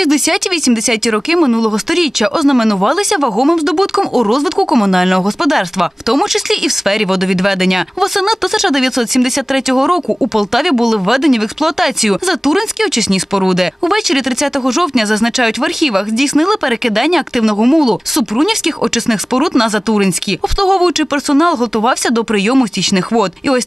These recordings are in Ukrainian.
60-80-ті роки минулого сторіччя ознаменувалися вагомим здобутком у розвитку комунального господарства, в тому числі і в сфері водовідведення. Восени 1973 року у Полтаві були введені в експлуатацію затуринські очисні споруди. Увечері 30 жовтня зазначають в архівах, здійснили перекидання активного мулу супрунівських очисних споруд на затуринські. Обслуговуючий персонал готувався до прийому стічних вод. І ось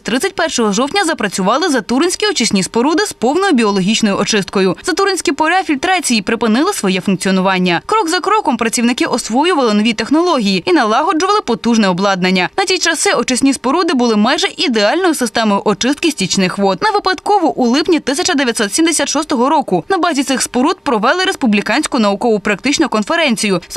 31 жовтня запрацювали затуринські очисні споруди з повною біологічною очисткою. Затуринські поля фільтрації припинили своє функціонування. Крок за кроком працівники освоювали нові технології і налагоджували потужне обладнання. На ті часи очисні споруди були майже ідеальною системою очистки стічних вод. Не випадково у липні 1976 року на базі цих споруд провели республіканську наукову практичну конференцію з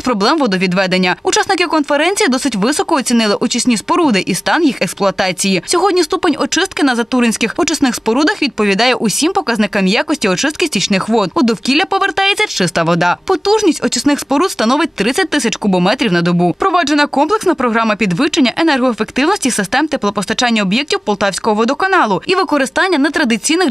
проблем водовідведення. Учасники конференції досить високо оцінили очисні споруди і стан їх експлуатації. Сьогодні ступень очистки на затуринських очисних спорудах відповідає усім показникам якості очистки стічних вод. У довкілля повертається чиста вода. Потужність очисних споруд становить 30 тисяч кубометрів на добу. Проваджена комплексна програма підвищення енергоефективності систем теплопостачання об'єктів Полтавського водоканалу і використання нетрадиційних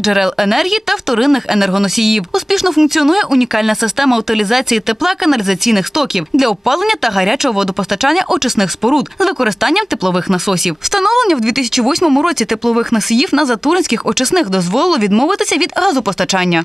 джерел енергії та вторинних енергоносіїв. Успішно функціонує унікальна система утилізації тепла каналізаційних стоків для опалення та гарячого водопостачання очисних споруд з використанням теплових насосів. Встановлення в 2008 році теплових носіїв на затуринських очисних дозволило відмовитися від газопостачання.